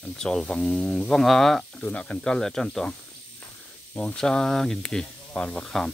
kan chol á, wanga tuna kan kal le tan tong mong sa ngin ki par wa kham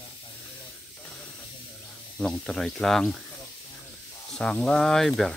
long trai tlang sang lai ber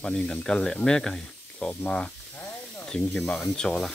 panin kan kal le me kai ko ma thing hi ma an chola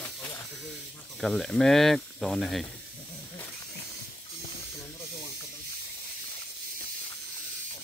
kal le me do ne hei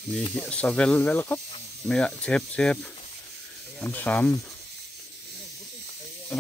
ni hi savel vel kap me chep chep am sam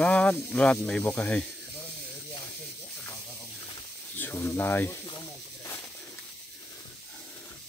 rát rát mấy bọc hay xuống lai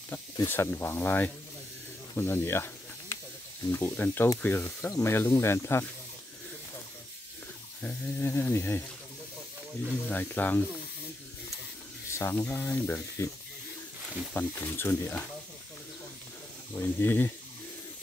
tắt đi sẵn vàng laiคุณอันนี้อ่ะมันบุเป็นเจ้าเปลือกไม่ลุงแลนทักเอ้นี่ให้นี่ลายกลางสางลายแบบที่ปันตุนชนนี่อ่ะวันนี้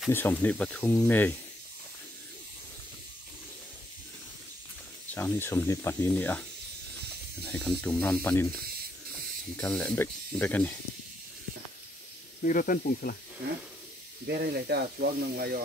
นี่สมนิปทุมเมย์ sang ni som ni pani ni a hai kan tum ram panin. Kan le bek bek ani. Mi ro tan pung sala. Bere lai ta chuak nang lai yo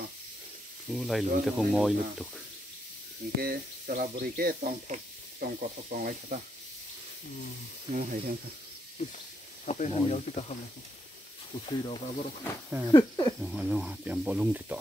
u lai lung te ko moi lut tuk ke sala buri ke tong thok tong ko thok tong lai khata no hai thang sa ape han yo kita ka lu lu ha tiam bo lung ti to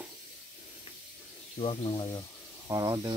chuak nang lai yo horo de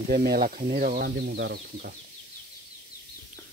de ke me la khani ro lan di muda ro ka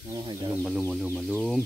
no hai ja malum malum malum malum.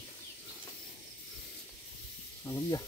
Alum ya.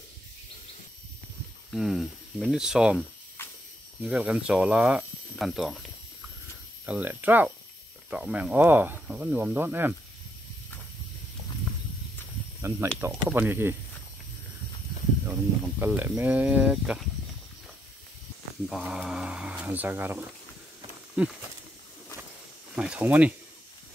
Um minute som. Ni vel kan cho la kan tong kan le trao. Trao meng o nó nuông đón em. Kan nai to ko pani hi rồi nó không kan le me ka ba zaga ro này thống quá nè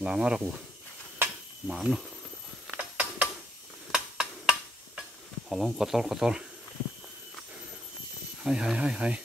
làm mà rồi mắm nó họ long có to có to hay hay hay hay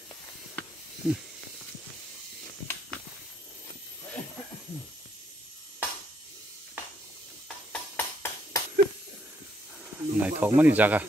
này thống mà nè ra cả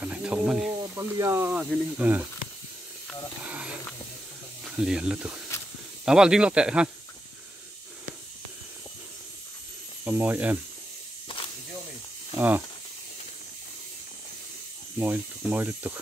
cái này thống mà nè balia thế này Ừ liền lên tụi tao vào dinh lọc tệ ha. Và môi em. À môi liên tục môi liên tục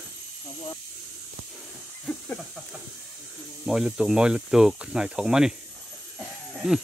môi liên tục môi liên tục này thống mà nè Ừ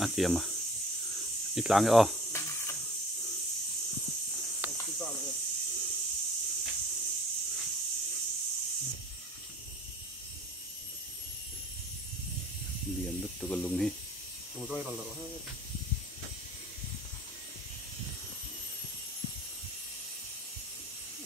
à tiệm à. Ít lắng o. Liền đứt từ cái lùng đi.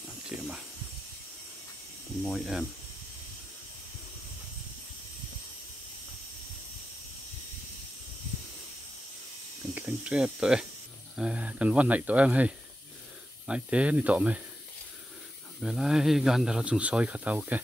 À tiệm à. Môi em trép tụi à, cần văn này tội em hay. Nãy thế thì tội mày. Về lại gần đó là dùng soi khát tao ok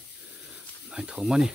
này thấu mà nè